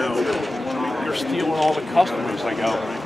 know, they're stealing all the customers. I go.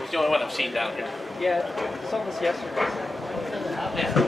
It's the only one I've seen down here. Yeah, saw this yesterday. This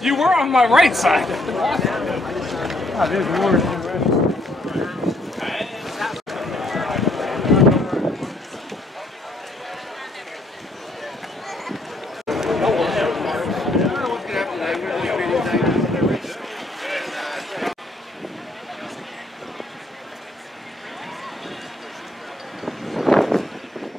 You were on my right side. Ah,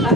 Hey,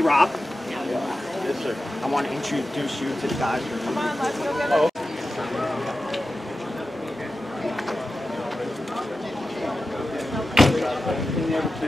Rob. Yes, sir. I want to introduce you to the guys. Come on, let's go get it.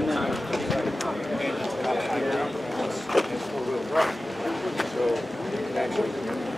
Oh.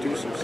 do some